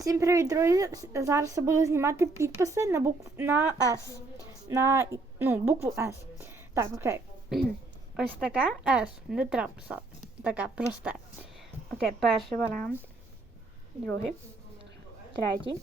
Всім привіт, друзі! Зараз я буду знімати підписи на букву на С. На ну, букву С. Так, окей. Ось таке С. Не треба писати. Таке просте. Окей, перший варіант. Другий. Третій.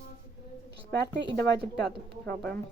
Четвертий. І давайте п'ятий попробуємо.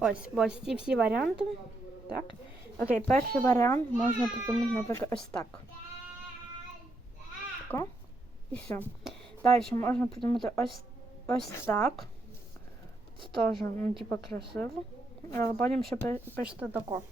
Ось, ось ці всі варіанти. Так. Окей, перший варіант можна придумати, наприклад, ось так. Тако. І все. Далі можна придумати ось ось так. Це теж, ну, типа, красиво. Але потім ще пи- пишете тако.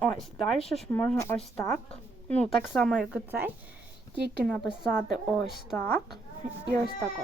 Ось, далі ж можна ось так. Ну, так само, як і цей. Тільки написати ось так. І ось тако.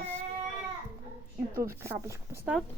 І тут крапочку поставити.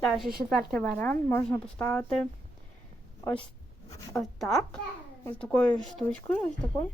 Далі четвертий варіант можна поставити ось, ось так. Ось такою штучкою, ось такою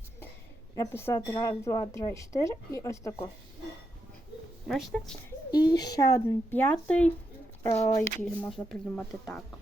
написати раз, два, три, чотири і ось тако. Бачите? І ще один п'ятий, е, який можна придумати так.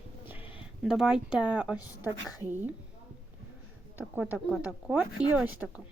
Давайте ось такий. Тако, тако, тако. І ось тако.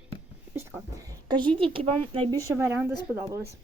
Ось тако. Кажіть, які вам найбільше варіанти сподобались.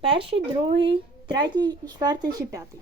Перший, другий, третій, четвертий чи п'ятий.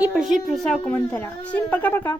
І пишіть про це у коментарях. Всім пока-пока!